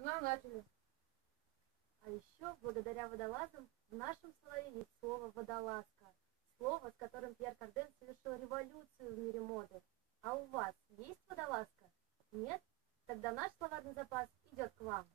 Тишина, начали. А еще, благодаря водолазам, в нашем словаре есть слово «водолазка». Слово, с которым Пьер Карден совершил революцию в мире моды. А у вас есть водолазка? Нет? Тогда наш словарный запас идет к вам.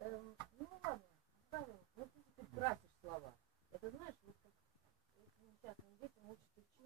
Эм, ну ладно, оставим. Ну ты красишь слова. Это знаешь, вот как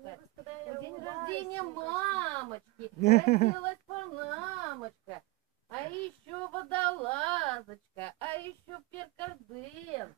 Ну, День рождения мамочки, родилась панамочка, а еще водолазочка, а еще перкарден.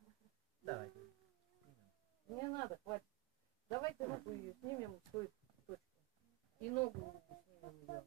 Давай. Не надо, хватит. Давайте руку ее снимем с той точки. И ногу снимем ее.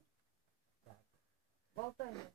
Болтай ногу.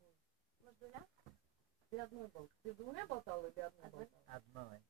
Ты одной болтал. Ты двумя болтал или одной Одной. болтал? Одной.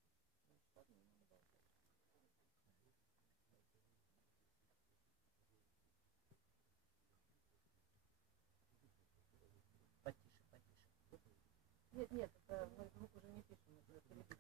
Нет, нет, это мы звук уже не пишем, это перепишем.